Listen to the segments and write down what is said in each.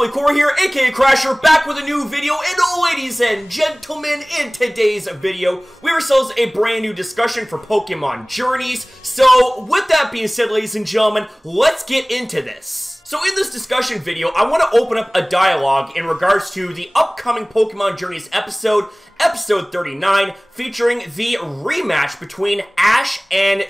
aka Crasher, back with a new video, and ladies and gentlemen, in today's video, we ourselves a brand new discussion for Pokemon Journeys. So, with that being said, ladies and gentlemen, let's get into this. So in this discussion video, I want to open up a dialogue in regards to the upcoming Pokemon Journeys episode, episode 39, featuring the rematch between Ash and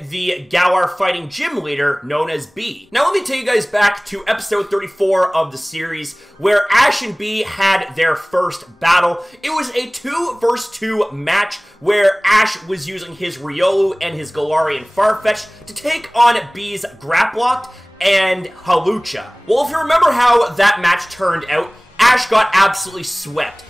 the Galar fighting gym leader known as Bea. Now let me take you guys back to episode 34 of the series, where Ash and Bea had their first battle. It was a 2 versus 2 match where Ash was using his Riolu and his Galarian Farfetch to take on Bea's Grapploct, and Hawlucha. Well, if you remember how that match turned out, Ash got absolutely swept.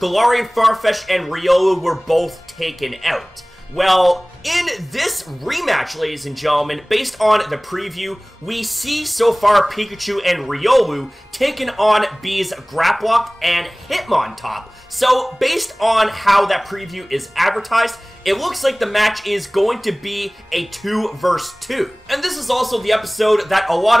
Galarian Farfetch and Riolu were both taken out. Well, in this rematch, ladies and gentlemen, based on the preview, we see so far Pikachu and Riolu taking on Bea's Grapploct and Hitmontop. So, based on how that preview is advertised, it looks like the match is going to be a 2 versus 2. And this is also the episode that a lot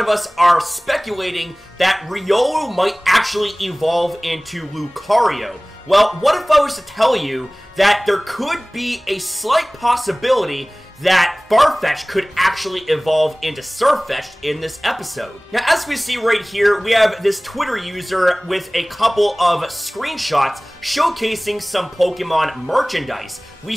of us are speculating that Riolu might actually evolve into Lucario. Well, what if I was to tell you that there could be a slight possibility that Farfetch could actually evolve into Sirfetch'd in this episode. Now, as we see right here, we have this Twitter user with a couple of screenshots showcasing some Pokemon merchandise. We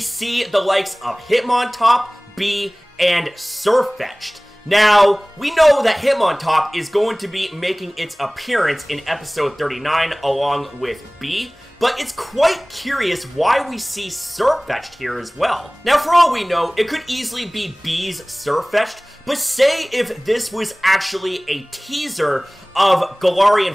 see the likes of Hitmontop, Bea, and Sirfetch'd. Now, we know that Hitmontop is going to be making its appearance in episode 39 along with Bea, but it's quite curious why we see Sirfetch'd here as well. Now, for all we know, it could easily be Bea's Sirfetch'd, but say if this was actually a teaser of Galarian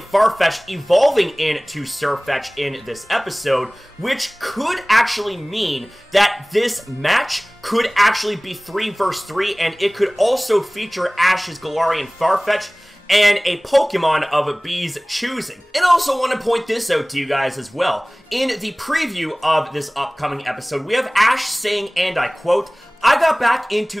Farfetch evolving into Sirfetch'd in this episode, which could actually mean that this match could actually be 3 versus 3, and it could also feature Ash's Galarian Farfetch and a Pokemon of Bea's choosing. And I also want to point this out to you guys as well. In the preview of this upcoming episode, we have Ash saying, and I quote, I got back into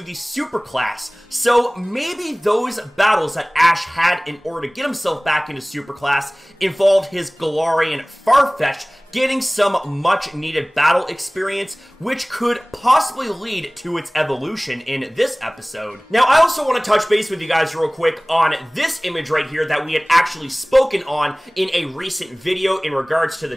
the super class, so maybe those battles that Ash had in order to get himself back into super class involved his Galarian Farfetch getting some much needed battle experience, which could possibly lead to its evolution in this episode. Now, I also want to touch base with you guys real quick on this image right here that we had actually spoken on in a recent video in regards to the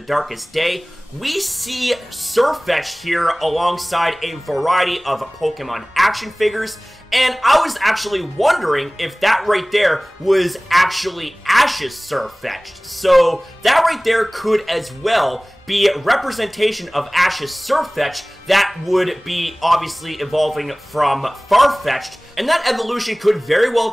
Darkest Day. We see Sirfetch'd here alongside a variety of Pokemon action figures, and I was actually wondering if that right there was actually Ash's Sirfetch'd. So that right there could as well be representation of Ash's Sirfetch'd that would be obviously evolving from Farfetch'd, and that evolution could very well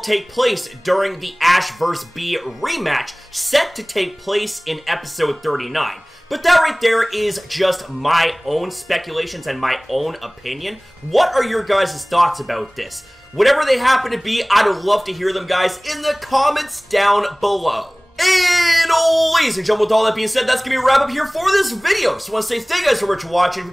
take place during the Ash vs. Bea rematch set to take place in episode 39. But that right there is just my own speculations and my own opinion. What are your guys' thoughts about this? Whatever they happen to be, I'd love to hear them, guys, in the comments down below. And ladies and gentlemen, with all that being said, that's going to be a wrap up here for this video. So I want to say thank you guys so much for watching. If you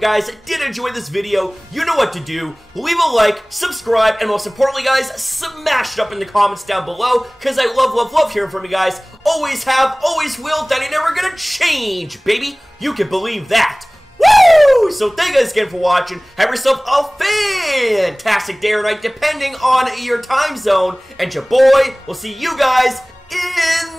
guys did enjoy this video, you know what to do. Leave a like, subscribe, and most importantly, guys, smash it up in the comments down below because I love, love, love hearing from you guys. Always have, always will, that ain't never going to change, baby. You can believe that. Woo! So thank you guys again for watching. Have yourself a fantastic day or night, depending on your time zone. And your boy will see you guys in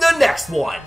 the next one.